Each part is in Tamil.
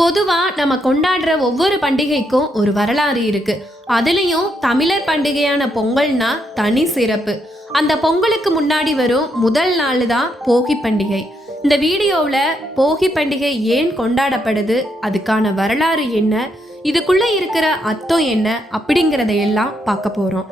பொதுவாக நம்ம கொண்டாடுற ஒவ்வொரு பண்டிகைக்கும் ஒரு வரலாறு இருக்கு. அதுலேயும் தமிழர் பண்டிகையான பொங்கல்னா தனி சிறப்பு. அந்த பொங்கலுக்கு முன்னாடி வரும் முதல் நாள் தான் போகி பண்டிகை. இந்த வீடியோவில் போகி பண்டிகை ஏன் கொண்டாடப்படுது? அதுக்கான வரலாறு என்ன? இதுக்குள்ளே இருக்கிற அர்த்தம் என்ன? அப்படிங்கிறத எல்லாம் பார்க்க போகிறோம்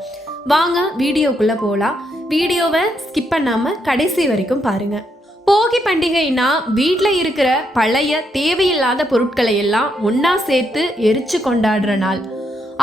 வாங்க வீடியோக்குள்ளே போகலாம் வீடியோவை ஸ்கிப் பண்ணாமல் கடைசி வரைக்கும் பாருங்கள் போகி பண்டிகைனா வீட்டில் இருக்கிற பழைய தேவையில்லாத பொருட்களை எல்லாம் ஒன்றா சேர்த்து எரிச்சு கொண்டாடுற நாள்.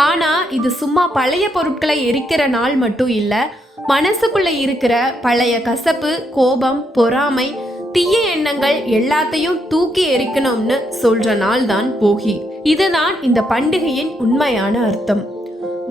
ஆனால் இது சும்மா பழைய பொருட்களை எரிக்கிற நாள் மட்டும் இல்லை மனசுக்குள்ள இருக்கிற பழைய கசப்பு கோபம் பொறாமை தீய எண்ணங்கள் எல்லாத்தையும் தூக்கி எரிக்கணும்னு சொல்ற நாள் தான் போகி. இதுதான் இந்த பண்டிகையின் உண்மையான அர்த்தம்.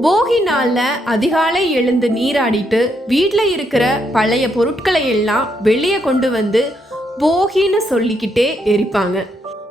போகி நாளில் அதிகாலை எழுந்து நீராடிட்டு வீட்டில் இருக்கிற பழைய பொருட்களை எல்லாம் வெளியே கொண்டு வந்து போகின்னு சொல்லிக்கிட்டே எரிப்பாங்க.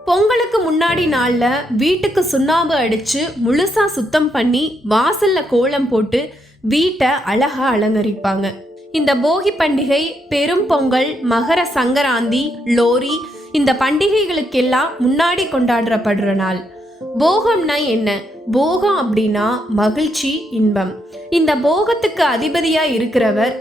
பொங்கலுக்கு முன்னாடி நாளில் வீட்டுக்கு சுண்ணாம்பு அடித்து முழுசாக சுத்தம் பண்ணி வாசலில் கோலம் போட்டு வீட்டை அழகா அலங்கரிப்பாங்க. இந்த போகி பண்டிகை பெரும் பொங்கல் மகர சங்கராந்தி லோரி இந்த பண்டிகைகளுக்கெல்லாம் முன்னாடி கொண்டாடப்படுற நாள். போகம்னா என்ன? போகம் அப்படின்னா மகிழ்ச்சி இன்பம். இந்த போகத்துக்கு அதிபதியா இருக்கிறவர்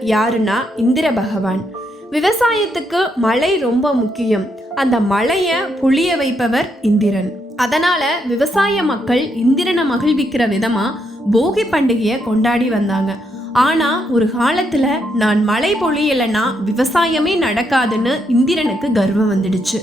யாருன்னா இந்திர பகவான். விவசாயத்துக்கு மழை ரொம்ப முக்கியம். அந்த மழையை புளிய வைப்பவர் இந்திரன். அதனால விவசாய மக்கள் இந்திரனை மகிழ்விக்கிற விதமா போகி பண்டிகையை கொண்டாடி வந்தாங்க. ஆனா ஒரு காலத்துல நான் மழை பொழியலைன்னா விவசாயமே நடக்காதுன்னு இந்திரனுக்கு கர்வம் வந்துடுச்சு.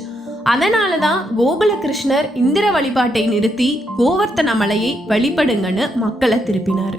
அதனால தான் கோகுலகிருஷ்ணர் இந்திர வழிபாட்டை நிறுத்தி கோவர்த்தன மலையை வழிபடுங்கன்னு மக்களை திருப்பினார்.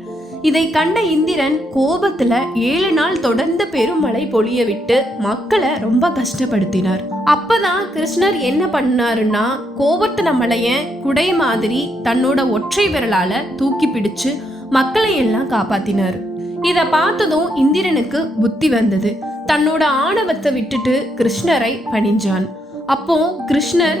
இதை கண்ட இந்திரன் கோபத்துல ஏழு நாள் தொடர்ந்து பெருமழை பொழிய விட்டு மக்களை ரொம்ப கஷ்டப்படுத்தினார். அப்பதான் கிருஷ்ணர் என்ன பண்ணாருன்னா கோவர்த்தன மலைய குடை மாதிரி தன்னோட ஒற்றை விரலால தூக்கி பிடிச்சு மக்களை எல்லாம் காப்பாத்தினார். இத பார்த்ததும் இந்திரனுக்கு புத்தி வந்தது. தன்னோட ஆணவத்தை விட்டுட்டு கிருஷ்ணரை பணிஞ்சான். அப்போ கிருஷ்ணர்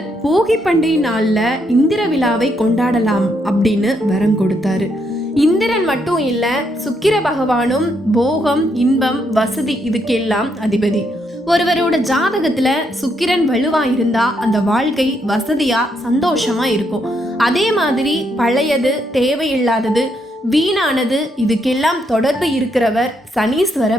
போகி பண்டிகை நாளில் இந்திர விழாவை கொண்டாடலாம் அப்படின்னு வரம் கொடுத்தாரு. இந்திரன் மட்டும் இல்ல சுக்கிர பகவானும் போகம் இன்பம் வசதி இதுக்கெல்லாம் அதிபதி. ஒருவரோட ஜாதகத்துல சுக்கிரன் வலுவா இருந்தா அந்த வாழ்க்கை வசதியா சந்தோஷமா இருக்கும். அதே மாதிரி பழையது தேவையில்லாதது வீணானது இதுக்கெல்லாம் தொடர்பு இருக்கிறவர் சனீஸ்வர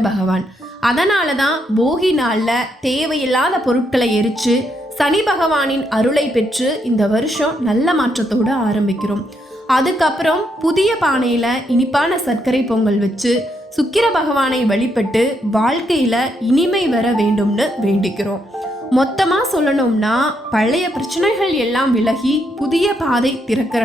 பகவான். அதனால தான் போகி நாளில் தேவையில்லாத பொருட்களை எரித்து சனி பகவானின் அருளை பெற்று இந்த வருஷம் நல்ல மாற்றத்தோடு ஆரம்பிக்கிறோம். அதுக்கப்புறம் புதிய பானையில் இனிப்பான சர்க்கரை பொங்கல் வச்சு சுக்கிர பகவானை வழிபட்டு வாழ்க்கையில் இனிமை வர வேண்டும்னு வேண்டிக்கிறோம். மொத்தமாக சொல்லணும்னா பழைய பிரச்சனைகள் எல்லாம் விலகி புதிய பாதை திறக்கிற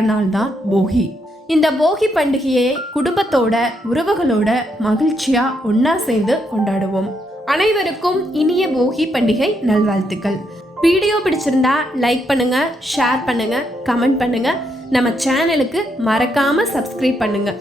நாள் தான் போகி. இந்த போகி பண்டிகையை குடும்பத்தோட உறவுகளோட மகிழ்ச்சியா ஒன்னா சேர்ந்து கொண்டாடுவோம். அனைவருக்கும் இனிய போகி பண்டிகை நல்வாழ்த்துக்கள். வீடியோ பிடிச்சிருந்தா லைக் பண்ணுங்க ஷேர் பண்ணுங்க கமெண்ட் பண்ணுங்க. நம்ம சேனலுக்கு மறக்காம சப்ஸ்கிரைப் பண்ணுங்க.